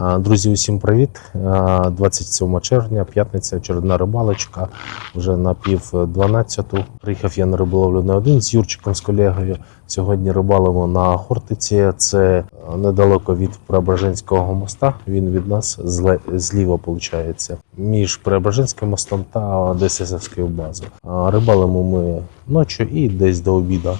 Друзі, усім привіт! А, 27 червня, п'ятниця, очередна рибалочка. Вже на пів 12. Приїхав я на риболовлю не один з Юрчиком, з колегою. Сьогодні рибалимо на Хортиці. Це недалеко від Преображенського моста. Він від нас зле, зліва, виходить, між Преображенським мостом та Одесівською базою. Рибалимо ми ночі і десь до обіду.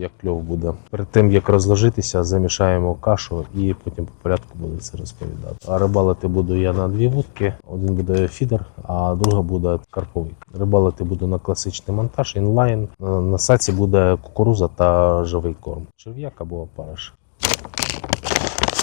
Як кльов буде. Перед тим як розложитися, замішаємо кашу і потім по порядку буду це розповідати. А рибалити буду я на дві вудки. Один буде фідер, а друга буде карповик. Рибалити буду на класичний монтаж, інлайн. На саці буде кукуруза та живий корм. Черв'як або опариш.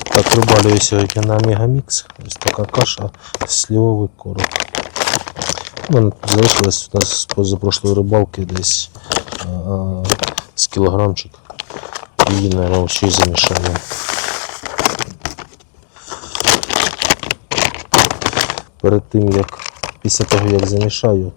Так, рибалюю сьогодні на Мегамікс. Ось така каша, слівовий корм. У мене залишилось у нас позапрошлої рибалки десь а, кілограмчик. Її, мабуть, ще й замішаємо. Перед тим як після того як замішаю,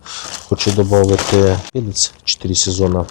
хочу додати пілець 4 сезони.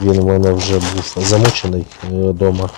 Він у мене вже був замочений вдома.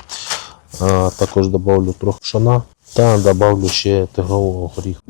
А, також додавлю трохи пшона та додавлю ще тигрового горіху.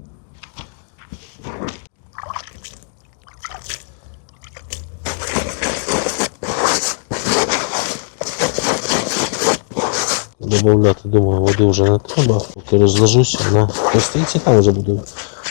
Добавляти, думаю, води вже не треба. Поки розложуся на постійці, там вже буду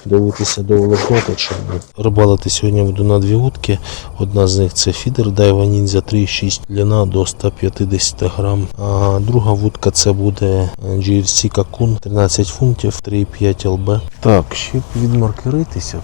дивитися до волокнота. Чи ні. Рибалити сьогодні буду на дві вудки. Одна з них це фідер Daiwa Ninja 3,6 длина до 150 грам. А друга вудка це буде GFC Kakun 13 фунтів 3,5 LB. Так, ще б відмаркеритися.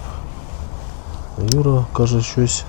Юра каже, щось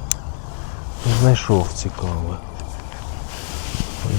знайшов цікаве.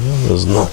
Я не знаю.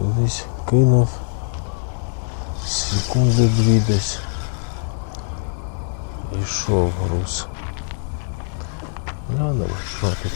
Кудись кинув. Секунди дві десь. Ішов груз. Глянемо, що тут.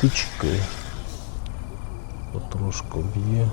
Тички. Потрошку б'є.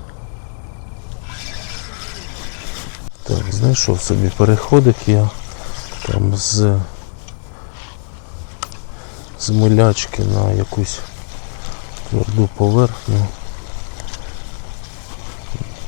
Так, знайшов собі переходик я там з з милячки на якусь тверду поверхню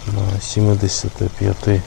на 75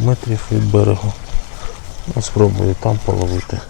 метрів від берегу. Ну, спробую там половити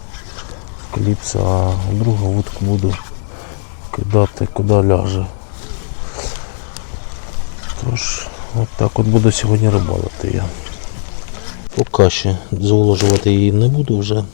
в кліпс, а другу вудку буду кидати куди ляже. Тож, от так от буду сьогодні рибалити я. Поки ще зволожувати її не буду вже.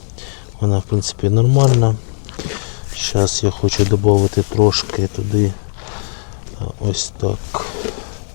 Вона в принципі нормальна. Зараз я хочу додати трошки туди ось так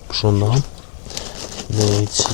пшона. Дивіться.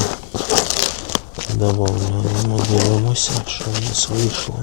Добавляємо, дивимося, що в нас вийшло.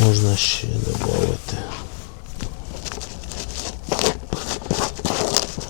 Можна ще додати.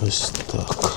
Ось так.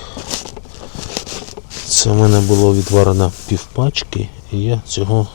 Це в мене було відварено півпачки, і я цього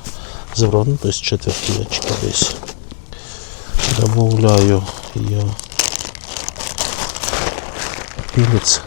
забрав, ну, тобто четвертілячка десь. Добавляю я пілець.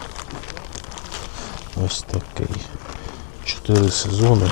Ось такий. Чотири сезони.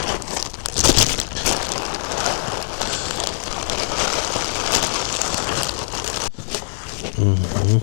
Угу.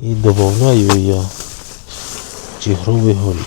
І додаю я тігровий горіх.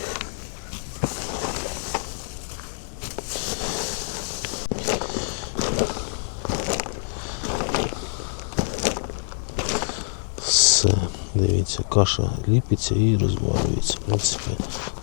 Все, дивіться, каша ліпиться і розвалюється. В принципі,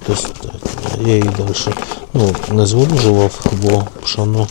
достатньо. Я її далі ну, не зволожував, бо пшано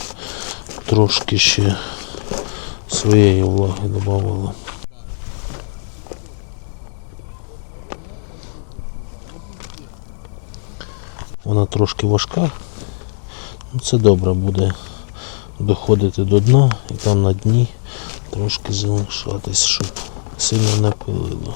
трошки ще своєї влаги додавало. Вона трошки важка. Ну, Це добре буде доходити до дна і там на дні трошки залишатись, щоб сильно не пилило.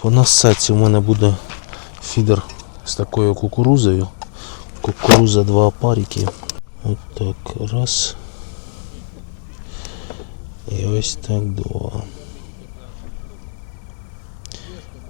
По насадці в мене буде фідер з такою кукурузою. Кукуруза два опарики. От так, раз. І ось так два.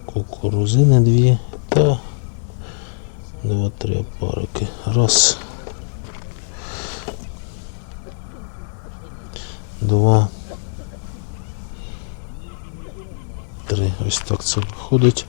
Кукурузини дві та два-три парики. Раз. Два. Три. Ось так це виходить.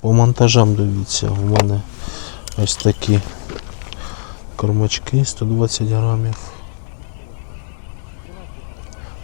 По монтажам дивіться, в мене ось такі кормачки 120 грамів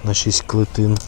на 6 клетин.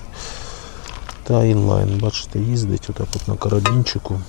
Та інлайн, бачите, їздить отак от на карабінчику.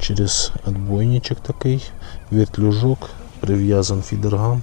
Через отбойничок такий, вертлюжок, прив'язан фідергам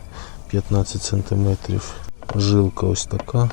15 см. Жилка ось така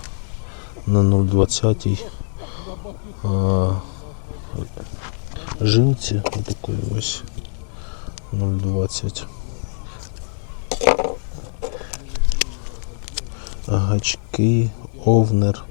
на 0,20 а, жилці отакої ось 0,20. Гачки Овнер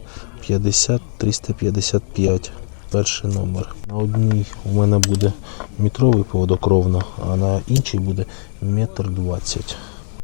50 355. Перший номер. На одній у мене буде метровий поводок ровно, а на іншій буде метр двадцять.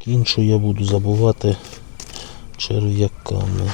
Іншу я буду забувати черв'яками.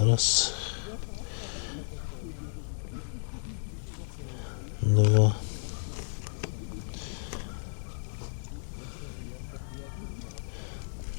Раз. Два.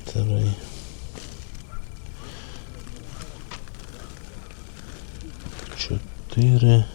Три. Чотири.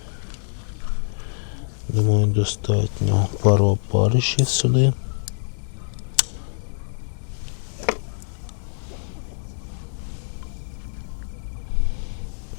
Думаю, достатньо. Пару опаришів сюди.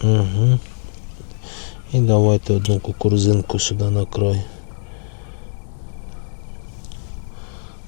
Угу. І давайте одну кукурузинку сюди на край.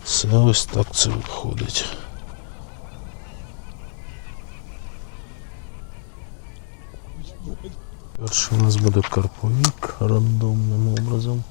Все ось так це виходить. Перший у нас буде карповик рандомним образом.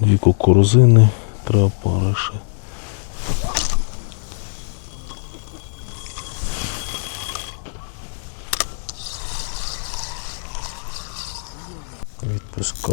Дві кукурузини, три опариші.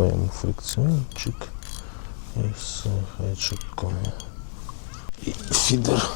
Відпускаємо фрикціончик і все, хай чекає. І фідер.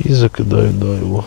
І закидаю дайву.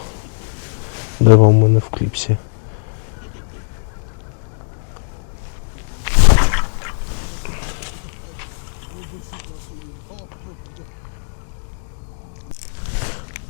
Дайва в мене в кліпсі.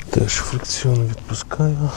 Теж фрикціон відпускаю.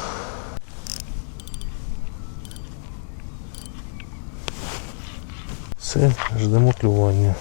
Все, ждемо клювання.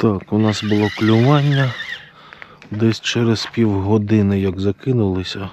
Так, у нас було клювання. Десь через півгодини як закинулися.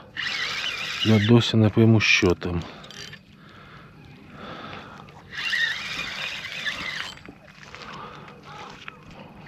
Я досі не пойму, що там.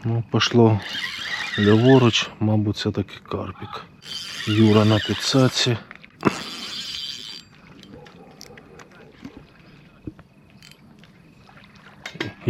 Ну, пішло ліворуч, мабуть, це таки карпік. Юра на підсаці.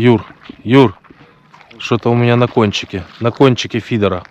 Юр, Юр, что-то у меня на кончике, на кончике фидера.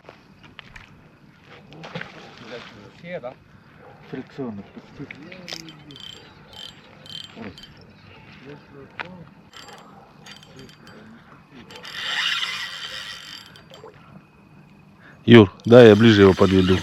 Юр, да, я ближе его подведу.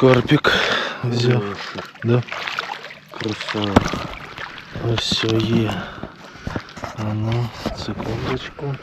Карпік взяв. Да? Красава. Ось все є. А ну, секундочку.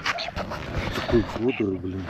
Такой водор, блин.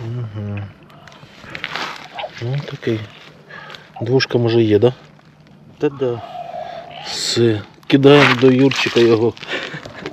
Угу. Ну такий. Двушка може є, да? Да да. Все. Кидаємо до Юрчика його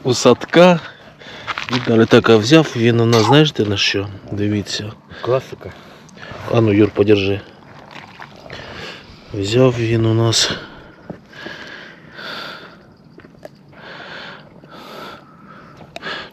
у садка. Віталій так а взяв, він у нас, знаєш ти на що? Дивіться. Классика. А ну, Юр, подержи. Взяв він у нас.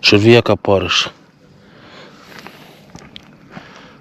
Черв'яка париш.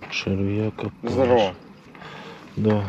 Черв'яка париш. Здорово. Да.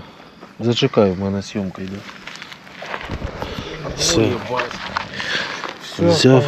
Зачекай, в мене зйомка йде. Все. Взяв,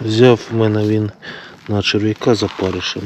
взяв в мене він на черв'яка за паришем.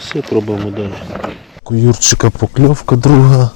Все, пробуємо далі. У Юрчика покльовка друга.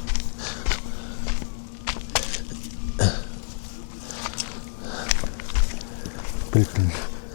Прикинь.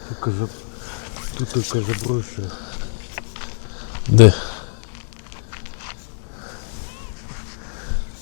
Только за... Тут только забросил. Де?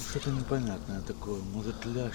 Что-то непонятное такое. Может ляж.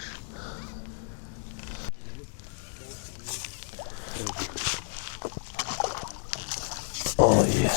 О, є.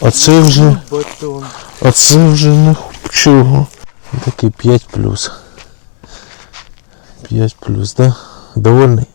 А це вже, Батон. а це вже не чого. Такий 5 плюс. 5 плюс, да? Довольний?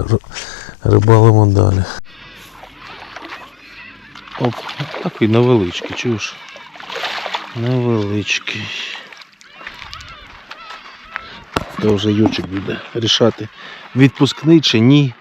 Р- Рибалимо далі. Оп, такий невеличкий, чуєш? Невеличкий. То вже Юрчик буде рішати, відпускний чи ні.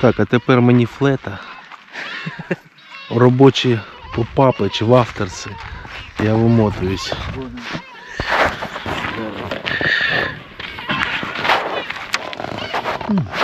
Так, а тепер мені флета. Робочі попапи чи вафтерси. Я вимотуюсь.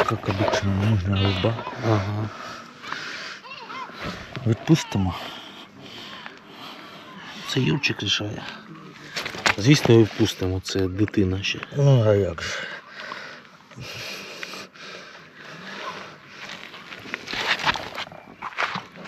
Как обычно, нужна рыба. Ага. Відпустимо. Це Юрчик рішає. Звісно, відпустимо, це дитина ще. Ну, а як же.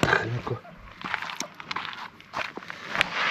Ну-ка.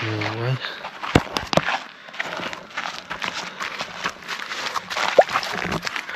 Давай.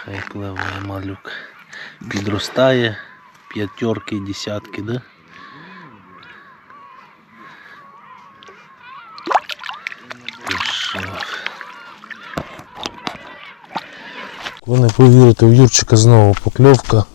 Хай пливає малюк. Підростає. П'ятерки, десятки, да? Ви не повірите, у Юрчика знову покльовка.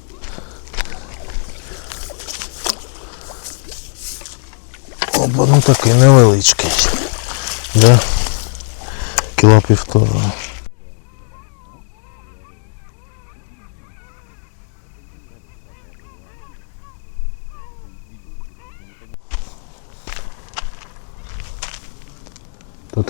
Опа, ну такий невеличкий. Да? Кіла півтора.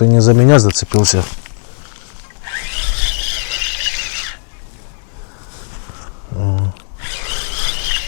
Ты не за меня зацепился?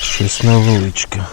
Щось невеличке.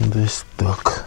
Десь так.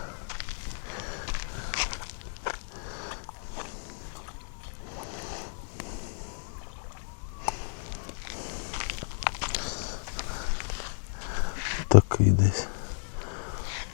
Такий десь.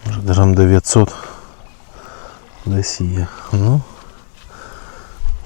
Може грам 900 десь є. Ну,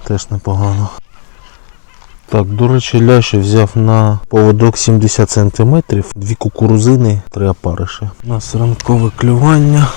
теж непогано. Так, до речі, лящі взяв на поводок 70 см, дві кукурузини, три опариші. У нас ранкове клювання.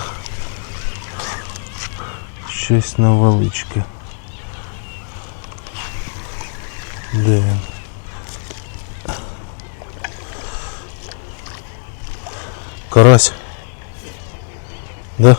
Щось невеличке. Де він? Карась. Да?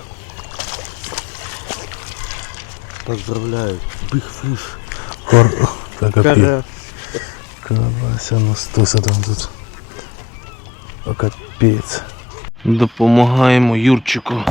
Поздравляю. Биг фиш. Кар... Так, капець. Карася, ну стуся там тут. О, капець. Допомагаємо Юрчику.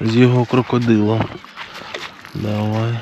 З його крокодилом. Давай.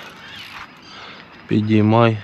Підіймай.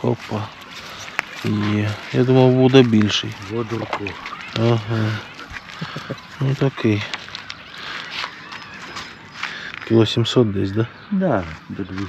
Хопа. Є. Я думав буде більший. Водорку. Ага. Ну такий. Кіло 700 десь, да? Да, до 200.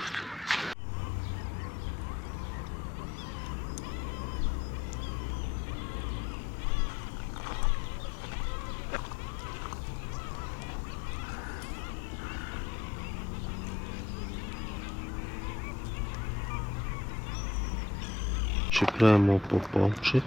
Чекаємо попавчик.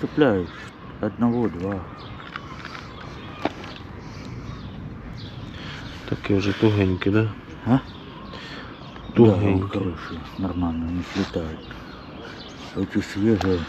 Цепляют. Одного, два. Такий вже тугенький, да? А? Да, он Тугенький. хороший. Нормально, не слетает. Эти свежие.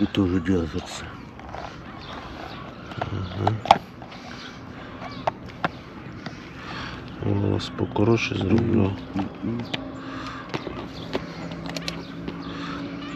И тоже держатся. Голос покоротше зроблю. М-м.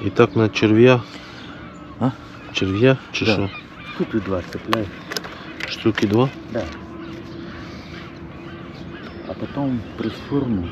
І так на черв'я. А? Черв'я чи Да. що? Тут и два цепляй. Штуки два? Да. А потом пресс-форму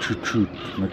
чуть-чуть, на-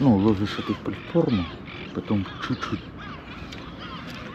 ну, ложишь эту пресс-форму, потом чуть-чуть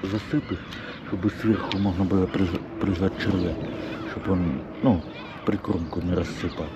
засыпешь, чтобы сверху можно было прижа- прижать червя, чтобы он, ну, прикормку не рассыпал.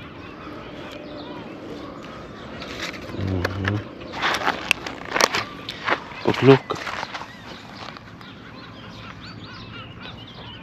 Покльовка.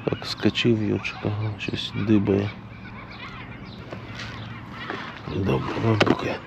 Так, скачив Юрчик, ага, щось дибає. Добре, вибухає.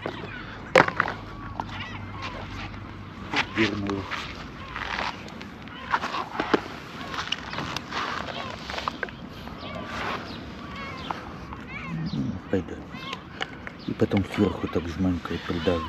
Верно. Ну, Пойдет. И потом сверху так жменькой придавишь.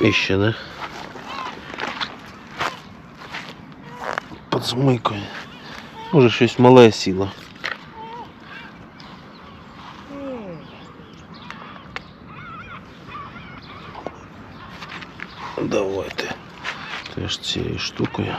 І ще не. Подзмикує. Може щось мале сіло. Давайте. Теж цією штукою.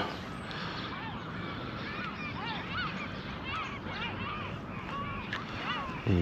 І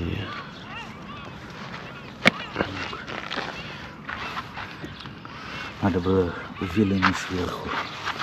Надо было зелени сверху.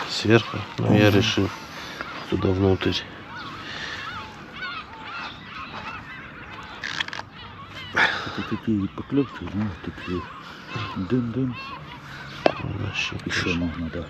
Сверху? Ну, я решил туда внутрь. Это такие поклевки, знаешь, такие дым-дым. Вона ще Еще теж. можно, да.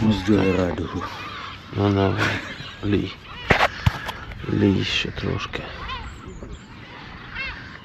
Ну, сделай радугу. Ну, давай. Лій. Лій ще трошки.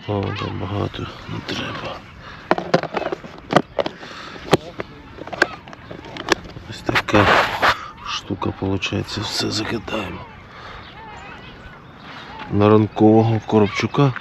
О, да багато не треба. Така штука виходить. Все закидаємо. На ранкового коробчука.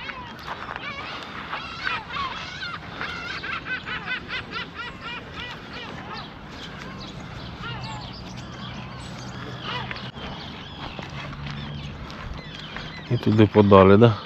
І туди подалі, да?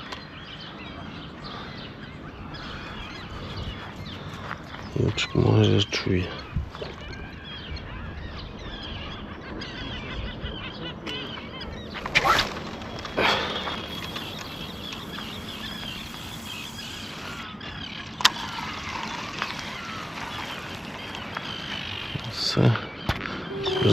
Юрчик може чує.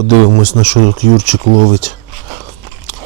Подивимось, на що тут Юрчик ловить.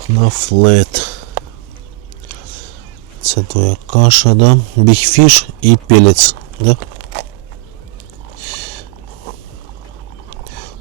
На флет. Це твоя каша, да? Бігфіш і пелець, да?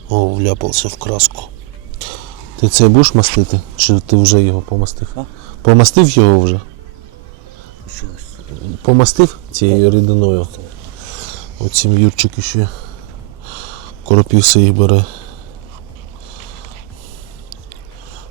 О, вляпався в краску. Ти це будеш мастити? Чи ти вже його помастив? А? Помастив його вже? Помастив цією рідиною. Оцім Юрчик ще коропів своїх бере.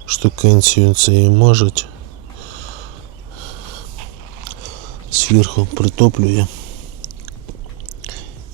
Штукенцію цією мажуть. Зверху притоплює.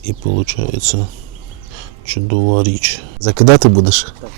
І виходить чудова річ. Закидати будеш? Так.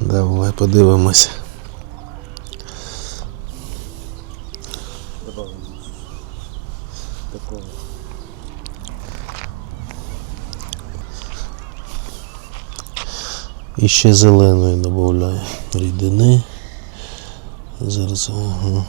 Давай подивимось. І ще зеленої додаю рідини. Зараз ага.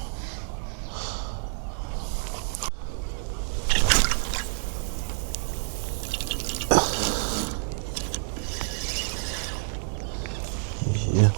Є.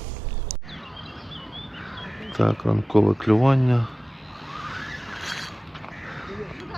Так, ранкове клювання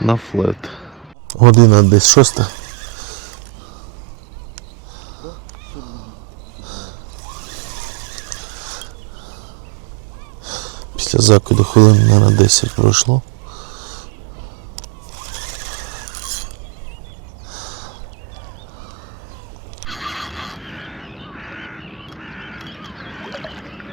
на флет. Година десь шоста. закиду хвилин на 10 пройшло.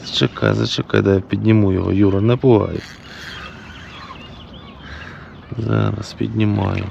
Зачекай, зачекай, да я підніму його, Юра, не пугай. Зараз піднімаю.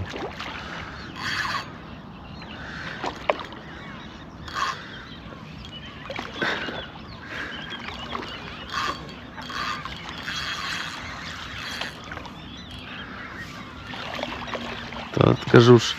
кажу ж.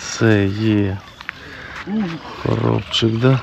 Це є. Коробчик, да?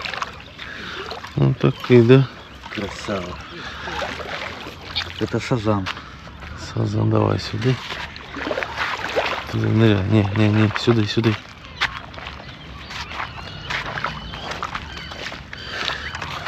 Ну такий, да? Красава. Это сазан. Сазан, давай сюди. Туди ныряй. Ні, ні, ні, сюди, сюди.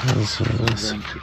Зараз, Сазанчик.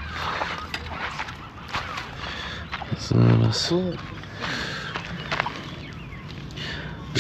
зараз.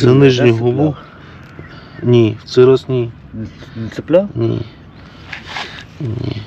За нижню губу? Ні, в цей раз ні. Не, цеплял? Ні. Ні.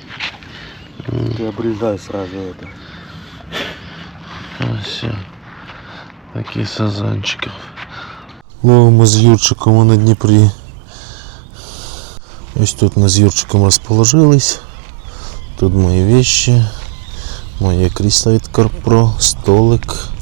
Ні. Ты сразу это. Ось. Такий сазанчиків. Ловимо з Юрчиком на Дніпрі. Ось тут ми з Юрчиком розположились. Тут мої вещи. Моє крісло від Карпро, столик.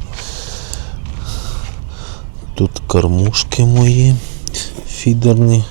Тут кормушки мої фідерні.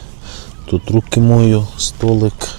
Тут руки мою, столик,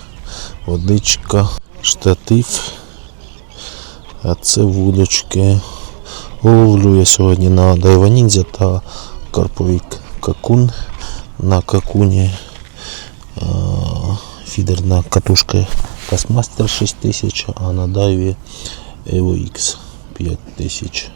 водичка, штатив. А це вудочки. Ловлю я сьогодні на Дайва Ніндзя та Карповий Какун. На Какуні фідерна катушка Касмастер 6000, а на Дайві Evo X 5000.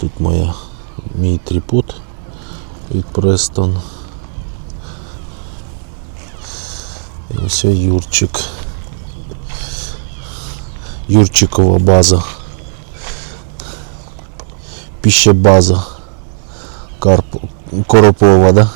Тут моя мій трипод від Preston. І ось Юрчик. Юрчикова база. Піщебаза. Карп... Коропова, да?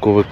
Кове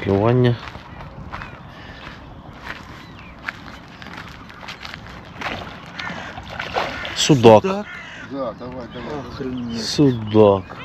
Судак. Так. Да, давай, давай. Охренеть. Судак.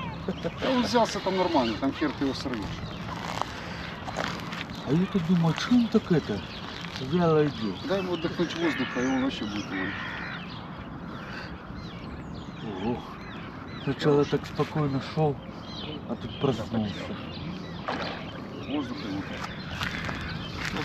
Да он взялся там нормально, там хер ты его сорвешь. А я тут думаю, что он так это? Вяло идет. Дай ему отдохнуть воздуха, и он вообще будет вон. Ого. Сначала так спокойно шел, а тут проснулся. Воздуха ему.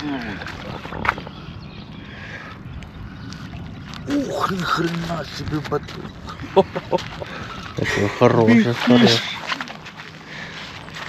Воздух. Ух, ни хрена себе батут. Такой хороший, хороший.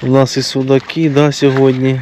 У нас і судаки, да, сьогодні.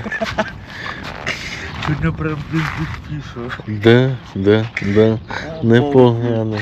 Сегодня прям без тише. Да, да, да. Непогано.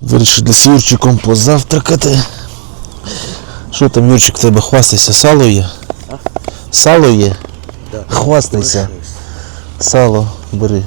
Вирішили з Юрчиком позавтракати. Що там, Юрчик, тебе хвастайся, сало є? Сало є? Хвастайся. Сало бери.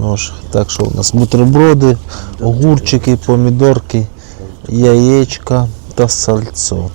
Нож. Так що у нас бутерброди, огурчики, помідорки, яєчка та сальцо.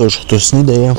Тож, хто снідає,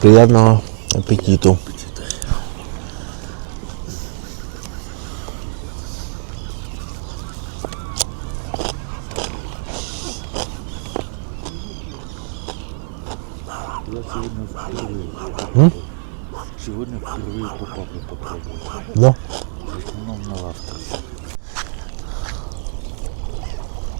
приємного апетиту.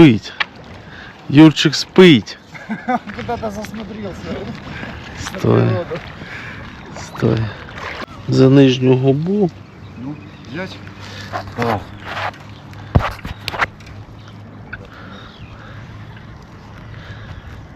Спить. Юрчик спить. Куда-то засмотрелся. Стой. Стой. За нижню губу. Ну, взять. А,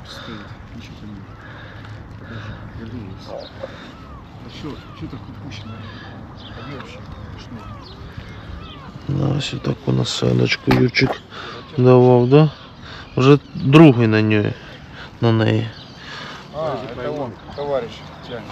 Стоит. Ничего там нет. Подожди. А что, что так упущено? Вообще, что? На ось таку насадочку Юрчик давав, да? Вже другий на ній. На неї. А, это он, товарищ тянет.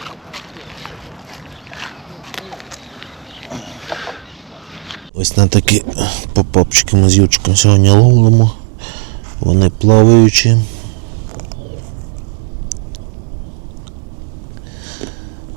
Ось на такі попапчики ми з Юрчиком сьогодні ловимо. Вони плаваючі.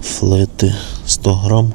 Флети 100 грам.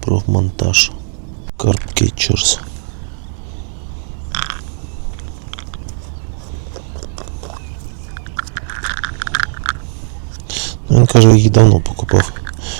Профмонтаж. Карп Кетчерс. Він каже, їх давно покупав.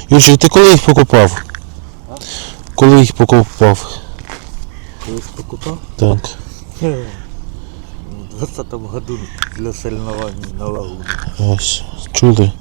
Юрчик, ти коли їх покупав? Коли їх покупав? Колись покупав? Так. В 20 году для соревнований на лагуне. Ось, чули?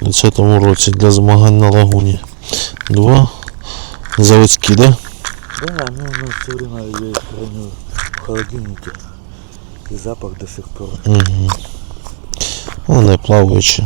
У 20-му році для змагань на лагуні. Два. Заводські, да? Да, ну, ну все время я их храню в холодильнике. И запах до сих пор. Угу. Вони плаваючі.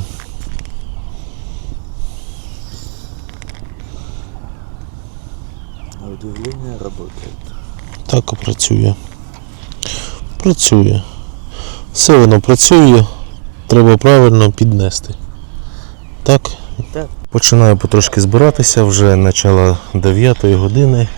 На удивление работает. Так працює. Працює. Все воно працює. Треба правильно піднести. Так? Так. Починаю потрошки збиратися, вже начало 9 години.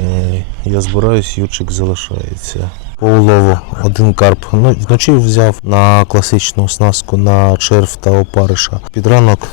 Е, Я збираюсь, Юрчик залишається. По улову один карп вночі взяв на класичну оснастку на черв та опариша. Під ранок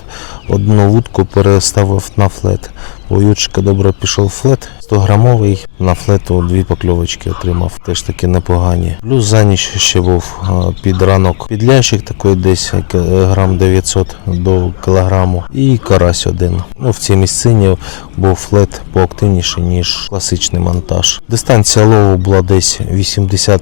одну вудку переставив на флет. У Юрчика добре пішов флет 100 грамовий. На флету дві покльовочки отримав, теж таки непогані. Плюс за ніч ще був під ранок підлящик такий десь е, грам 900 до кілограму. І карась один. Ну, в цій місцині був флет поактивніший, ніж класичний монтаж. Дистанція лову була десь 80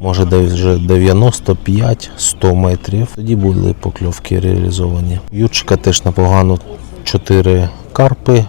може десь вже 95-100 метрів. Тоді були покльовки реалізовані. Юрчика теж непогано 4 карпи.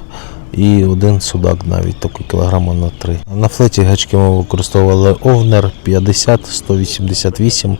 І один судак навіть такий кілограма на 3. На флеті гачки ми використовували овнер 50 188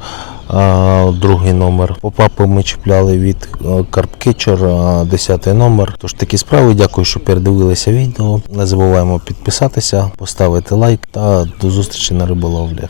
а, другий номер. Попапи ми чіпляли від Карпкетчер 10 номер. Тож такі справи. Дякую, що передивилися відео. Не забуваємо підписатися, поставити лайк та до зустрічі на риболовлі.